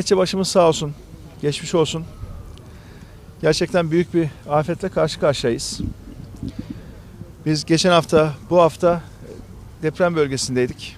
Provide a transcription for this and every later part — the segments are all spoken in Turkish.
Bahçe başımız sağ olsun. Geçmiş olsun. Gerçekten büyük bir afetle karşı karşıyayız. Biz geçen hafta, bu hafta deprem bölgesindeydik.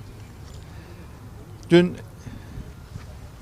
Dün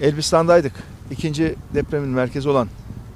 Elbistan'daydık. İkinci depremin merkezi olan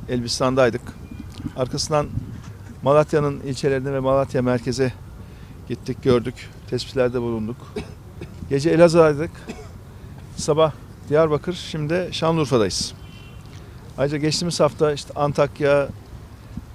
Elbistan'daydık. Arkasından Malatya'nın ilçelerine ve Malatya merkeze gittik, gördük. Tespitlerde bulunduk. Gece Elazığ'daydık. Sabah Diyarbakır, şimdi Şanlıurfa'dayız. Ayrıca geçtiğimiz hafta işte Antakya,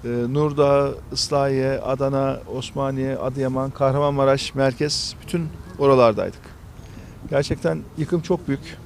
e, Nurdağ, Islahiye, Adana, Osmaniye, Adıyaman, Kahramanmaraş, merkez bütün oralardaydık. Gerçekten yıkım çok büyük.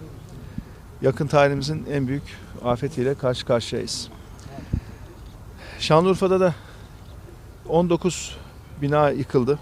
Yakın tarihimizin en büyük afetiyle karşı karşıyayız. Şanlıurfa'da da 19 bina yıkıldı.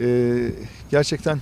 Ee, gerçekten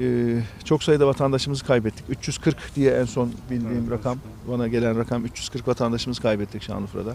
ee, çok sayıda vatandaşımızı kaybettik. 340 diye en son bildiğim rakam, bana gelen rakam 340 vatandaşımızı kaybettik Şanlıurfa'da.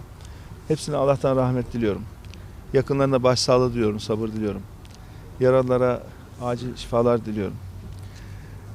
Hepsine Allah'tan rahmet diliyorum. Yakınlarına başsağlığı diliyorum, sabır diliyorum. Yaralılara acil şifalar diliyorum.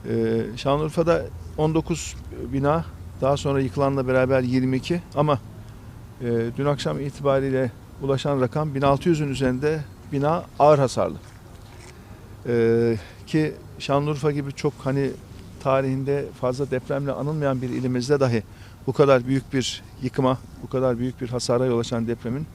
Ee, Şanlıurfa'da 19 bina, daha sonra yıkılanla beraber 22 ama e, dün akşam itibariyle ulaşan rakam 1600'ün üzerinde bina ağır hasarlı. Ee, ki Şanlıurfa gibi çok hani tarihinde fazla depremle anılmayan bir ilimizde dahi bu kadar büyük bir yıkıma, bu kadar büyük bir hasara yol açan depremin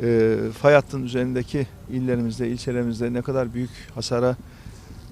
e, fay hattının üzerindeki illerimizde, ilçelerimizde ne kadar büyük hasara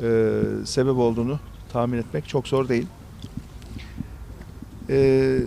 e, sebep olduğunu tahmin etmek çok zor değil. E,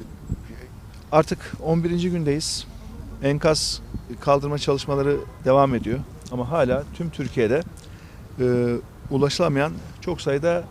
artık 11. gündeyiz. Enkaz kaldırma çalışmaları devam ediyor. Ama hala tüm Türkiye'de e, ulaşılamayan çok sayıda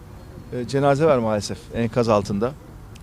e, cenaze var maalesef enkaz altında.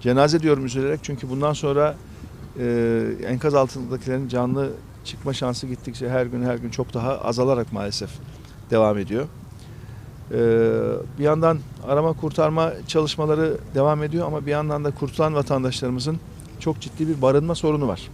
Cenaze diyorum üzülerek çünkü bundan sonra e, enkaz altındakilerin canlı çıkma şansı gittikçe her gün her gün çok daha azalarak maalesef devam ediyor. E, bir yandan arama kurtarma çalışmaları devam ediyor ama bir yandan da kurtulan vatandaşlarımızın çok ciddi bir barınma sorunu var.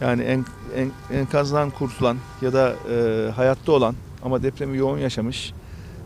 Yani en, en, enkazdan kurtulan ya da e, hayatta olan ama depremi yoğun yaşamış,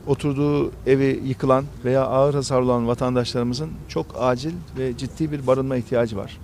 oturduğu evi yıkılan veya ağır hasarlı olan vatandaşlarımızın çok acil ve ciddi bir barınma ihtiyacı var.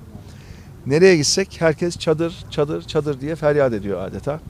Nereye gitsek herkes çadır, çadır, çadır diye feryat ediyor adeta.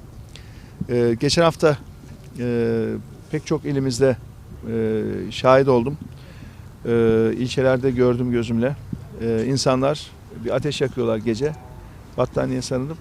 Ee, geçen hafta e, pek çok ilimizde e, şahit oldum. E, ilçelerde gördüm gözümle. E, insanlar bir ateş yakıyorlar gece. Battaniye sarılıp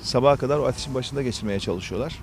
sabaha kadar o ateşin başında geçirmeye çalışıyorlar.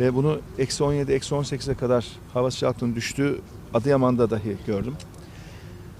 Ve bunu eksi 17, eksi 18'e kadar hava sıcaklığının düştüğü Adıyaman'da dahi gördüm.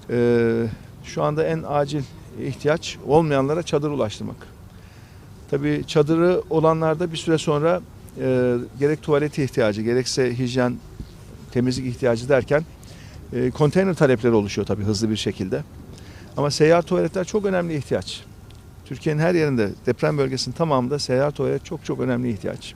Ee, şu anda en acil ihtiyaç olmayanlara çadır ulaştırmak. Tabii çadırı olanlarda bir süre sonra e, gerek tuvalete ihtiyacı, gerekse hijyen, temizlik ihtiyacı derken e, konteyner talepleri oluşuyor tabii hızlı bir şekilde. Ama seyyar tuvaletler çok önemli ihtiyaç. Türkiye'nin her yerinde deprem bölgesinin tamamında seyyar tuvalet çok çok önemli ihtiyaç.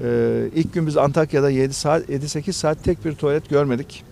Ee, ilk gün biz Antakya'da 7 saat 7-8 saat tek bir tuvalet görmedik.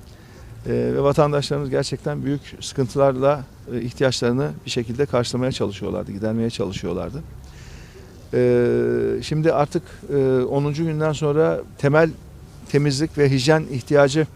Ee, ve vatandaşlarımız gerçekten büyük sıkıntılarla e, ihtiyaçlarını bir şekilde karşılamaya çalışıyorlardı, gidermeye çalışıyorlardı. Ee, şimdi artık e, 10. günden sonra temel temizlik ve hijyen ihtiyacı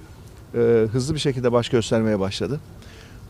e, hızlı bir şekilde baş göstermeye başladı.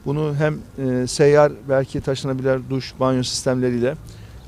Bunu hem e, seyyar belki taşınabilir duş, banyo sistemleriyle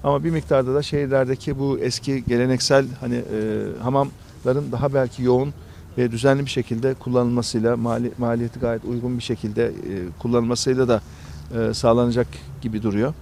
ama bir miktarda da şehirlerdeki bu eski geleneksel hani e, hamamların daha belki yoğun ve düzenli bir şekilde kullanılmasıyla mali, maliyeti gayet uygun bir şekilde e, kullanılmasıyla da e, sağlanacak gibi duruyor.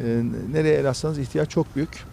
E, nereye el atsanız ihtiyaç çok büyük.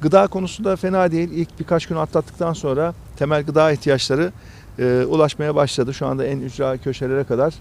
Gıda konusunda fena değil. İlk birkaç gün atlattıktan sonra temel gıda ihtiyaçları e, ulaşmaya başladı. Şu anda en ücra köşelere kadar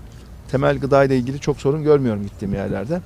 temel gıda ile ilgili çok sorun görmüyorum gittiğim yerlerde.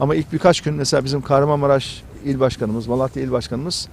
Ama ilk birkaç gün mesela bizim Kahramanmaraş İl Başkanımız, Malatya İl Başkanımız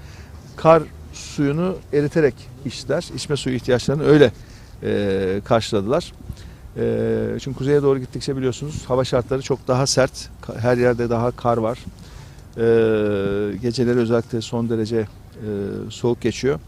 kar suyunu eriterek içtiler. İçme suyu ihtiyaçlarını öyle e, karşıladılar. E, çünkü kuzeye doğru gittikçe biliyorsunuz hava şartları çok daha sert. Her yerde daha kar var. E, geceleri özellikle son derece e, soğuk geçiyor.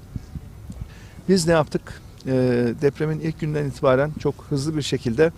Biz ne yaptık? E, depremin ilk günden itibaren çok hızlı bir şekilde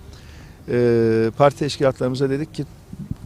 e, parti teşkilatlarımıza dedik ki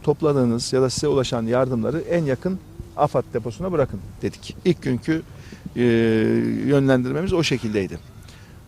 topladığınız ya da size ulaşan yardımları en yakın AFAD deposuna bırakın dedik. İlk günkü e, yönlendirmemiz o şekildeydi.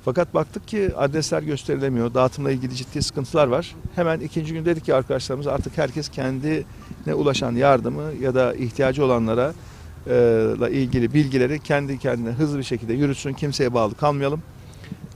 Fakat baktık ki adresler gösterilemiyor. Dağıtımla ilgili ciddi sıkıntılar var. Hemen ikinci gün dedik ki arkadaşlarımız artık herkes kendine ulaşan yardımı ya da ihtiyacı olanlara e, la ilgili bilgileri kendi kendine hızlı bir şekilde yürütsün. Kimseye bağlı kalmayalım.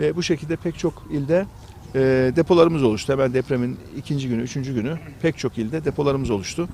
Ve bu şekilde pek çok ilde e, depolarımız oluştu. Hemen depremin ikinci günü, üçüncü günü pek çok ilde depolarımız oluştu.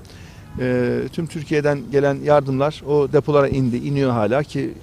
E, tüm Türkiye'den gelen yardımlar o depolara indi, iniyor hala ki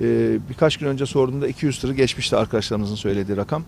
e, birkaç gün önce sorduğumda 200 tırı geçmişti arkadaşlarımızın söylediği rakam.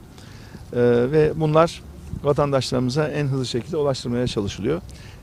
E, ve bunlar vatandaşlarımıza en hızlı şekilde ulaştırmaya çalışılıyor.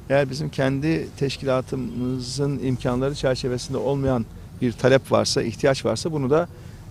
Eğer bizim kendi teşkilatımızın imkanları çerçevesinde olmayan bir talep varsa, ihtiyaç varsa bunu da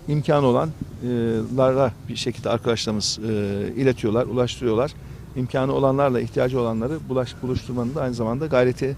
imkanı olanlara bir şekilde arkadaşlarımız e, iletiyorlar, ulaştırıyorlar. İmkanı olanlarla ihtiyacı olanları bulaş, buluşturmanın da aynı zamanda gayreti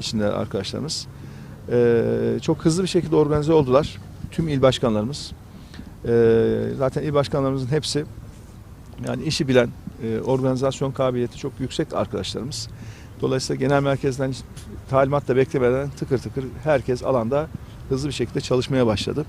içinde arkadaşlarımız. E, çok hızlı bir şekilde organize oldular. Tüm il başkanlarımız. E, zaten il başkanlarımızın hepsi yani işi bilen, e, organizasyon kabiliyeti çok yüksek arkadaşlarımız. Dolayısıyla genel merkezden talimat da beklemeden tıkır tıkır herkes alanda hızlı bir şekilde çalışmaya başladı.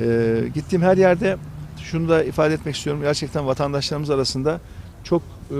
Ee, gittiğim her yerde şunu da ifade etmek istiyorum. Gerçekten vatandaşlarımız arasında çok e,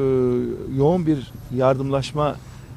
yoğun bir yardımlaşma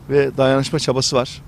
ve dayanışma çabası var.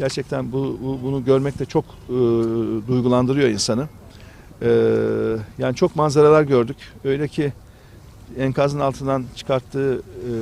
Gerçekten bu, bu bunu görmek de çok e, duygulandırıyor insanı. E, yani çok manzaralar gördük. Öyle ki enkazın altından çıkarttığı e,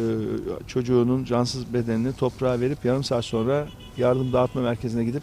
çocuğunun cansız bedenini toprağa verip yarım saat sonra yardım dağıtma merkezine gidip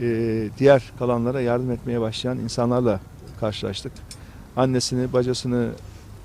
e, diğer kalanlara yardım etmeye başlayan insanlarla karşılaştık. Annesini, bacasını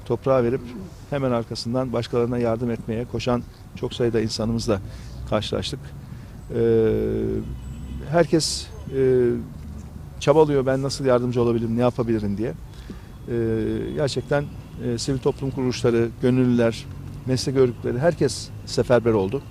toprağa verip hemen arkasından başkalarına yardım etmeye koşan çok sayıda insanımızla karşılaştık. Ee, herkes e, çabalıyor ben nasıl yardımcı olabilirim, ne yapabilirim diye. Ee, gerçekten e, sivil toplum kuruluşları, gönüllüler, meslek örgütleri herkes seferber oldu.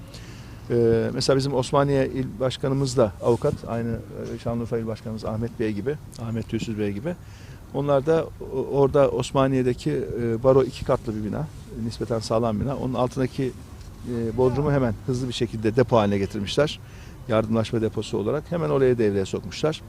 Ee, mesela bizim Osmaniye İl Başkanımız da avukat. Aynı e, Şanlıurfa İl Başkanımız Ahmet Bey gibi, Ahmet Tüysüz Bey gibi. Onlar da orada Osmaniye'deki e, baro iki katlı bir bina. Nispeten sağlam bina. Onun altındaki e, bodrumu hemen hızlı bir şekilde depo haline getirmişler. Yardımlaşma deposu olarak. Hemen oraya devreye sokmuşlar.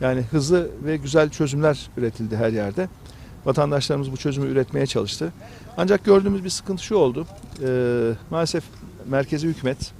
Yani hızlı ve güzel çözümler üretildi her yerde. Vatandaşlarımız bu çözümü üretmeye çalıştı. Ancak gördüğümüz bir sıkıntı şu oldu. E, maalesef merkezi hükümet,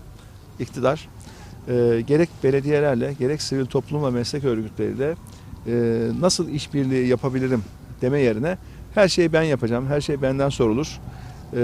iktidar e, gerek belediyelerle gerek sivil toplum ve meslek örgütleriyle e, nasıl işbirliği yapabilirim deme yerine her şeyi ben yapacağım, her şey benden sorulur e,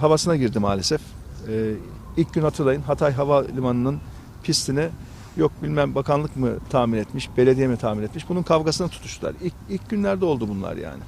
havasına girdi maalesef. E, ilk gün hatırlayın Hatay Havalimanı'nın pistini yok bilmem bakanlık mı tamir etmiş, belediye mi tamir etmiş bunun kavgasına tutuştular. İlk, ilk günlerde oldu bunlar yani.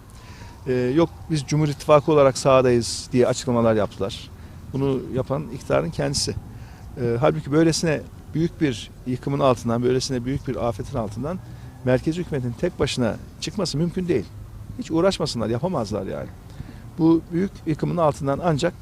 E, yok biz Cumhur İttifakı olarak sahadayız diye açıklamalar yaptılar. Bunu yapan iktidarın kendisi. E, halbuki böylesine büyük bir yıkımın altından, böylesine büyük bir afetin altından merkezi hükümetin tek başına çıkması mümkün değil. Hiç uğraşmasınlar, yapamazlar yani. Bu büyük yıkımın altından ancak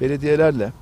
belediyelerle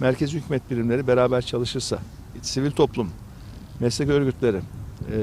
merkezi hükümet birimleri beraber çalışırsa, sivil toplum, meslek örgütleri, e,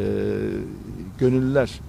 gönüllüler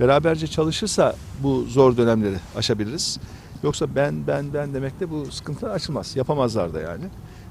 beraberce çalışırsa bu zor dönemleri aşabiliriz. Yoksa ben ben ben demekle bu sıkıntılar açılmaz. Yapamazlar da yani.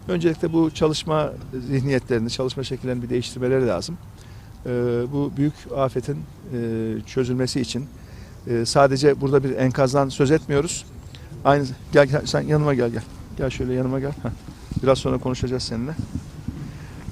Öncelikle bu çalışma zihniyetlerini, çalışma şekillerini bir değiştirmeleri lazım. E, bu büyük afetin e, çözülmesi için e, sadece burada bir enkazdan söz etmiyoruz. Aynı gel, gel sen yanıma gel gel. Gel şöyle yanıma gel. Heh. Biraz sonra konuşacağız seninle.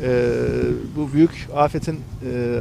E, bu büyük afetin e,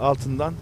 altından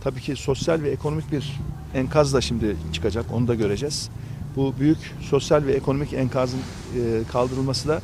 tabii ki sosyal ve ekonomik bir enkaz da şimdi çıkacak. Onu da göreceğiz. Bu büyük sosyal ve ekonomik enkazın e, kaldırılması da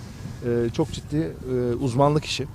e, çok ciddi e, uzmanlık işi.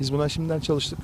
Biz buna şimdiden çalıştık.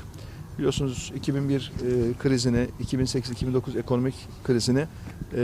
Biliyorsunuz 2001 e, krizini, 2008-2009 ekonomik krizini e,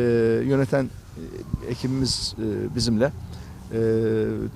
yöneten e, ekibimiz e, bizimle. E,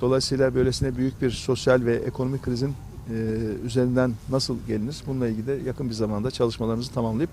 dolayısıyla böylesine büyük bir sosyal ve ekonomik krizin e, üzerinden nasıl gelinir? Bununla ilgili de yakın bir zamanda çalışmalarımızı tamamlayıp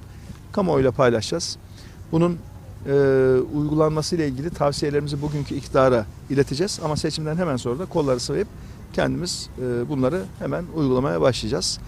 kamuoyuyla paylaşacağız. Bunun e, uygulanması ile ilgili tavsiyelerimizi bugünkü iktidara ileteceğiz. Ama seçimden hemen sonra da kolları sıvayıp kendimiz e, bunları hemen uygulamaya başlayacağız.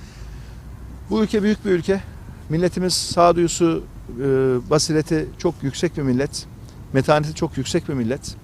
Bu ülke büyük bir ülke. Milletimiz sağduyusu, e, basireti çok yüksek bir millet. Metaneti çok yüksek bir millet.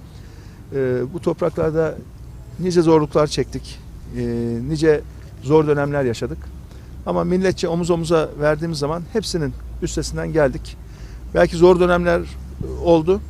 E, bu topraklarda nice zorluklar çektik. E, nice zor dönemler yaşadık. Ama milletçe omuz omuza verdiğimiz zaman hepsinin üstesinden geldik. Belki zor dönemler oldu.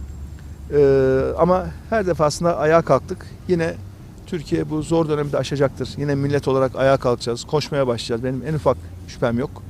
Ee, ama her defasında ayağa kalktık. Yine Türkiye bu zor dönemi de aşacaktır. Yine millet olarak ayağa kalkacağız, koşmaya başlayacağız. Benim en ufak şüphem yok.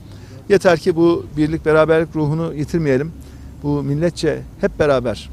Yeter ki bu birlik beraberlik ruhunu yitirmeyelim. Bu milletçe hep beraber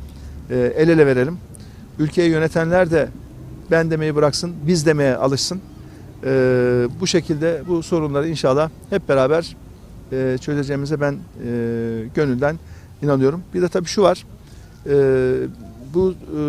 e, el ele verelim. Ülkeyi yönetenler de ben demeyi bıraksın, biz demeye alışsın. E, bu şekilde bu sorunları inşallah hep beraber e, çözeceğimize ben e, gönülden inanıyorum. Bir de tabii şu var. E, bu e,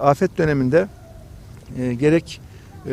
afet döneminde e, gerek e,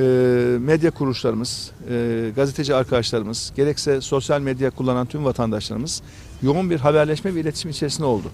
medya kuruluşlarımız, e, gazeteci arkadaşlarımız, gerekse sosyal medya kullanan tüm vatandaşlarımız yoğun bir haberleşme ve iletişim içerisinde oldu.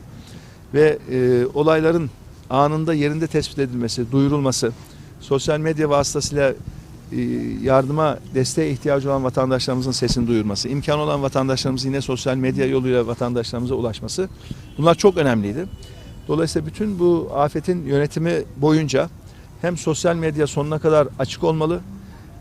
Ve e, olayların anında yerinde tespit edilmesi, duyurulması, sosyal medya vasıtasıyla e, yardıma, desteğe ihtiyacı olan vatandaşlarımızın sesini duyurması, imkan olan vatandaşlarımızın yine sosyal medya yoluyla vatandaşlarımıza ulaşması bunlar çok önemliydi. Dolayısıyla bütün bu afetin yönetimi boyunca hem sosyal medya sonuna kadar açık olmalı,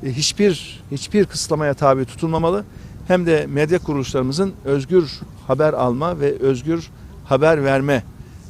e, hiçbir hiçbir kısıtlamaya tabi tutulmamalı, hem de medya kuruluşlarımızın özgür haber alma ve özgür haber verme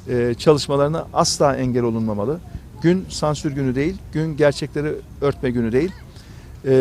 e, çalışmalarına asla engel olunmamalı. Gün sansür günü değil, gün gerçekleri örtme günü değil. E,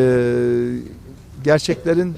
gerçeklerin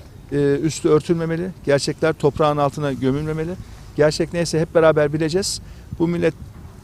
üstü örtülmemeli, gerçekler toprağın altına gömülmemeli. Gerçek neyse hep beraber bileceğiz. Bu millet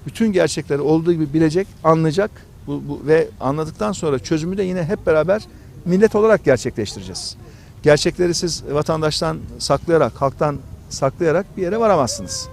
bütün gerçekleri olduğu gibi bilecek, anlayacak bu, bu, ve anladıktan sonra çözümü de yine hep beraber millet olarak gerçekleştireceğiz. Gerçekleri siz vatandaştan saklayarak, halktan saklayarak bir yere varamazsınız.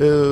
Ee,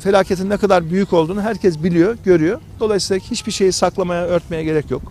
felaketin ne kadar büyük olduğunu herkes biliyor, görüyor. Dolayısıyla hiçbir şeyi saklamaya, örtmeye gerek yok.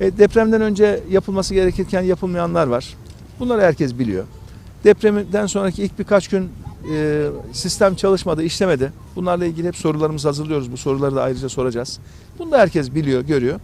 E, depremden önce yapılması gerekirken yapılmayanlar var. Bunları herkes biliyor. Depremden sonraki ilk birkaç gün e, sistem çalışmadı, işlemedi. Bunlarla ilgili hep sorularımızı hazırlıyoruz. Bu soruları da ayrıca soracağız. Bunu da herkes biliyor, görüyor.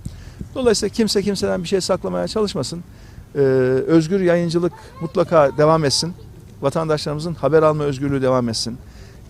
Dolayısıyla kimse kimseden bir şey saklamaya çalışmasın. Ee, özgür yayıncılık mutlaka devam etsin. Vatandaşlarımızın haber alma özgürlüğü devam etsin.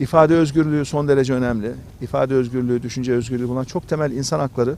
İfade özgürlüğü son derece önemli. İfade özgürlüğü, düşünce özgürlüğü bunlar çok temel insan hakları.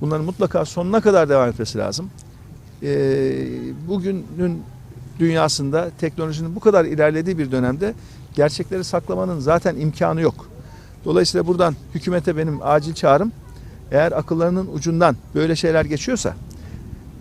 Bunların mutlaka sonuna kadar devam etmesi lazım. Ee, bugünün dünyasında teknolojinin bu kadar ilerlediği bir dönemde gerçekleri saklamanın zaten imkanı yok. Dolayısıyla buradan hükümete benim acil çağrım eğer akıllarının ucundan böyle şeyler geçiyorsa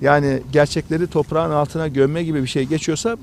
yani gerçekleri toprağın altına gömme gibi bir şey geçiyorsa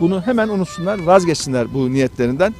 bunu hemen unutsunlar, vazgeçsinler bu niyetlerinden.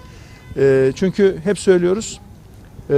Ee, çünkü hep söylüyoruz, e,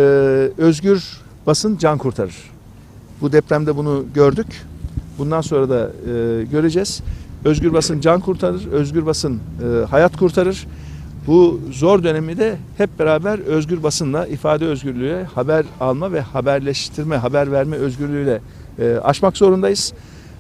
özgür basın can kurtarır. Bu depremde bunu gördük. Bundan sonra da e, göreceğiz. Özgür basın can kurtarır, özgür basın e, hayat kurtarır. Bu zor dönemi de hep beraber özgür basınla ifade özgürlüğü, haber alma ve haberleştirme, haber verme özgürlüğüyle e, aşmak zorundayız.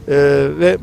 E, ve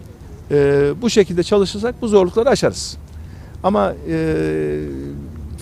e, bu şekilde çalışırsak bu zorlukları aşarız. Ama e,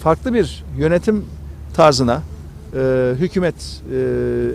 farklı bir yönetim tarzına e, hükümet e,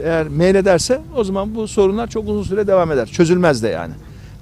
eğer meylederse o zaman bu sorunlar çok uzun süre devam eder. Çözülmez de yani.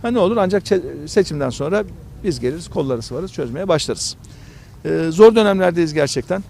Ha ne olur ancak seçimden sonra biz geliriz, kolları sıvarız, çözmeye başlarız. Ee, zor dönemlerdeyiz gerçekten.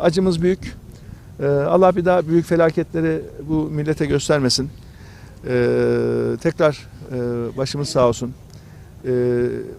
Acımız büyük. Ee, Allah bir daha büyük felaketleri bu millete göstermesin. Ee, tekrar e, başımız sağ olsun.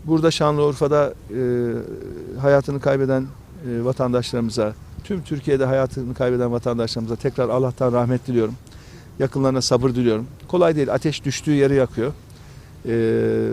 Burada Şanlıurfa'da e, hayatını kaybeden e, vatandaşlarımıza, tüm Türkiye'de hayatını kaybeden vatandaşlarımıza tekrar Allah'tan rahmet diliyorum. Yakınlarına sabır diliyorum. Kolay değil. Ateş düştüğü yeri yakıyor. Ee,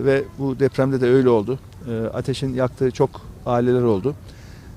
ve bu depremde de öyle oldu. Ee, ateşin yaktığı çok aileler oldu.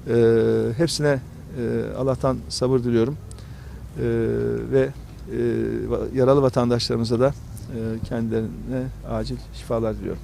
Ee, hepsine e, Allah'tan sabır diliyorum. Ee, ve e, yaralı vatandaşlarımıza da e, kendilerine acil şifalar diliyorum.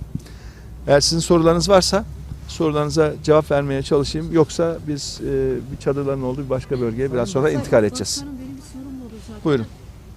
Eğer sizin sorularınız varsa sorularınıza cevap vermeye çalışayım. Yoksa biz e, bir çadırların olduğu bir başka bölgeye biraz sonra intikal edeceğiz. Başkanım benim bir sorum zaten. Buyurun.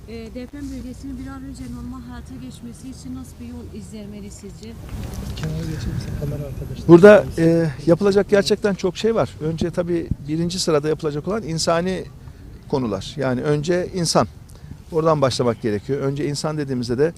Ee, deprem bölgesinin bir an önce normal hayata geçmesi için nasıl bir yol izlenmeli sizce? Kenara geçebilirsin kamera arkadaşlar. Burada e, yapılacak gerçekten çok şey var. Önce tabii birinci sırada yapılacak olan insani konular. Yani önce insan. Oradan başlamak gerekiyor. Önce insan dediğimizde de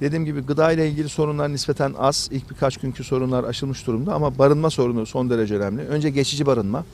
dediğim gibi gıda ile ilgili sorunlar nispeten az. İlk birkaç günkü sorunlar aşılmış durumda ama barınma sorunu son derece önemli. Önce geçici barınma,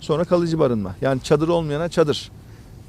sonra kalıcı barınma. Yani çadır olmayana çadır,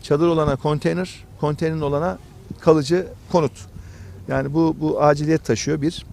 çadır olana konteyner, konteyner olana kalıcı konut. Yani bu bu aciliyet taşıyor bir.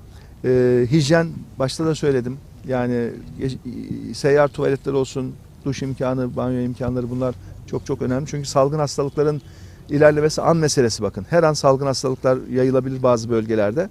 Ee, hijyen başta da söyledim. Yani seyyar tuvaletler olsun, duş imkanı, banyo imkanları bunlar çok çok önemli. Çünkü salgın hastalıkların ilerlemesi an meselesi bakın. Her an salgın hastalıklar yayılabilir bazı bölgelerde.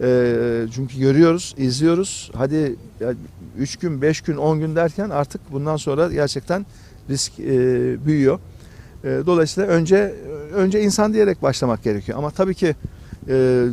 Ee, çünkü görüyoruz, izliyoruz. Hadi 3 gün, 5 gün, 10 gün derken artık bundan sonra gerçekten risk e, büyüyor. E, dolayısıyla önce önce insan diyerek başlamak gerekiyor. Ama tabii ki e,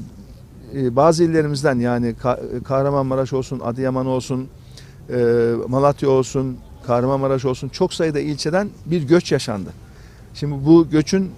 e, bazı illerimizden yani Ka- Kahramanmaraş olsun, Adıyaman olsun, e, Malatya olsun, Kahramanmaraş olsun çok sayıda ilçeden bir göç yaşandı. Şimdi bu göçün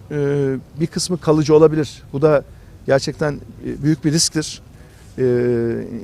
bir kısmı kalıcı olabilir. Bu da gerçekten büyük bir risktir. E,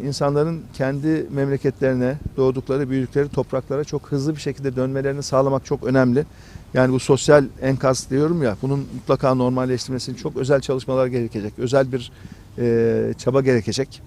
insanların kendi memleketlerine, doğdukları, büyüdükleri topraklara çok hızlı bir şekilde dönmelerini sağlamak çok önemli. Yani bu sosyal enkaz diyorum ya, bunun mutlaka normalleştirmesi için çok özel çalışmalar gerekecek. Özel bir e, çaba gerekecek.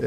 E,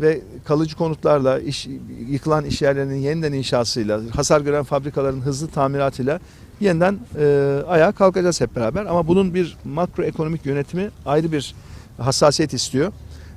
ve kalıcı konutlarla, iş, yıkılan iş yerlerinin yeniden inşasıyla, hasar gören fabrikaların hızlı tamiratıyla yeniden e, ayağa kalkacağız hep beraber. Ama bunun bir makroekonomik yönetimi ayrı bir hassasiyet istiyor.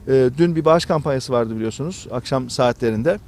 E, dün bir bağış kampanyası vardı biliyorsunuz akşam saatlerinde.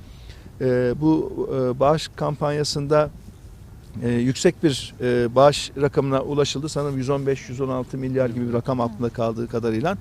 E, bu e, bağış kampanyasında e, yüksek bir e, bağış rakamına ulaşıldı. Sanırım 115-116 milyar gibi bir rakam altında kaldığı kadarıyla.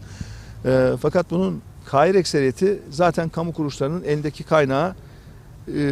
E, fakat bunun hayır ekseriyeti zaten kamu kuruluşlarının elindeki kaynağı e,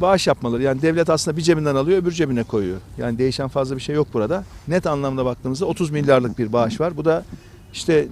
bağış yapmaları. Yani devlet aslında bir cebinden alıyor öbür cebine koyuyor. Yani değişen fazla bir şey yok burada. Net anlamda baktığımızda 30 milyarlık bir bağış var. Bu da işte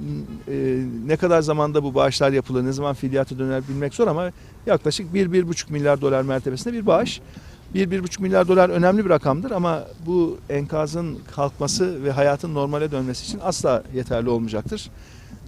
e, ne kadar zamanda bu bağışlar yapılır, ne zaman fiiliyata döner bilmek zor ama yaklaşık 1-1,5 milyar dolar mertebesinde bir bağış. 1-1,5 milyar dolar önemli bir rakamdır ama bu enkazın kalkması ve hayatın normale dönmesi için asla yeterli olmayacaktır.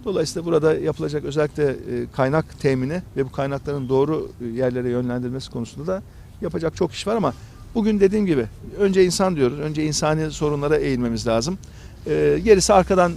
Dolayısıyla burada yapılacak özellikle e, kaynak temini ve bu kaynakların doğru e, yerlere yönlendirilmesi konusunda da yapacak çok iş var ama bugün dediğim gibi önce insan diyoruz. Önce insani sorunlara eğilmemiz lazım. E, gerisi arkadan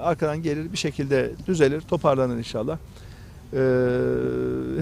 arkadan gelir bir şekilde düzelir, toparlanır inşallah. E,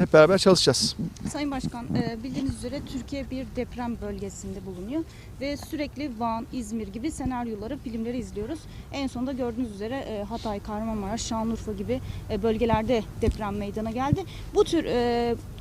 hep beraber çalışacağız. Sayın Başkan, e, bildiğiniz üzere Türkiye bir deprem bölgesinde bulunuyor ve sürekli Van, İzmir gibi senaryoları, filmleri izliyoruz. En sonunda gördüğünüz üzere e, Hatay, Kahramanmaraş, Şanlıurfa gibi e, bölgelerde deprem meydana geldi. Bu tür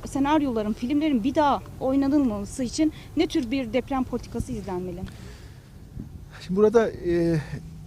senaryoların, filmlerin bir daha oynanılmaması için ne tür bir deprem politikası izlenmeli? Şimdi burada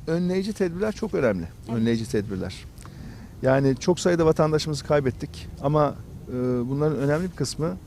önleyici tedbirler çok önemli. Evet. Önleyici tedbirler. Yani çok sayıda vatandaşımızı kaybettik ama e, bunların önemli bir kısmı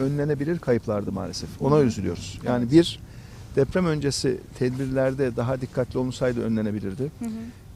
önlenebilir kayıplardı maalesef. Ona üzülüyoruz. Yani Evet. bir deprem öncesi tedbirlerde daha dikkatli olunsaydı önlenebilirdi. Hı hı.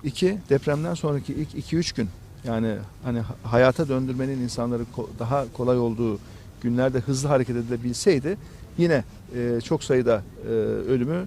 İki, depremden sonraki ilk 2-3 gün yani hani ha- hayata döndürmenin insanları daha kolay olduğu günlerde hızlı hareket edilebilseydi yine e, çok sayıda e, ölümü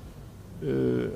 e,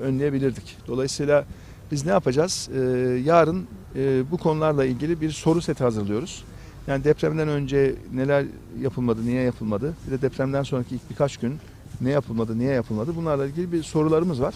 önleyebilirdik. Dolayısıyla biz ne yapacağız? E, yarın e, bu konularla ilgili bir soru seti hazırlıyoruz. Yani depremden önce neler yapılmadı, niye yapılmadı? Bir de depremden sonraki ilk birkaç gün ne yapılmadı, niye yapılmadı? Bunlarla ilgili bir sorularımız var.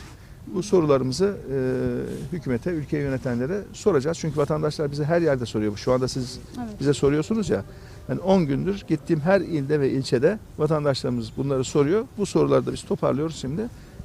Bu sorularımızı e, hükümete, ülkeyi yönetenlere soracağız. Çünkü vatandaşlar bize her yerde soruyor. Şu anda siz Evet. bize soruyorsunuz ya. Yani 10 gündür gittiğim her ilde ve ilçede vatandaşlarımız bunları soruyor. Bu soruları da biz toparlıyoruz şimdi.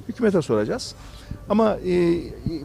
Hükümete soracağız. Ama e,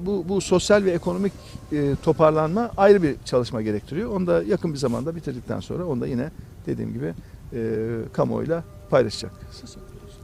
bu, bu sosyal ve ekonomik e, toparlanma ayrı bir çalışma gerektiriyor. Onu da yakın bir zamanda bitirdikten sonra onu da yine dediğim gibi e, kamuoyuyla paylaşacak.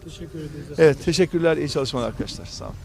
Teşekkür ederiz. Evet teşekkürler, iyi çalışmalar arkadaşlar. Sağ olun.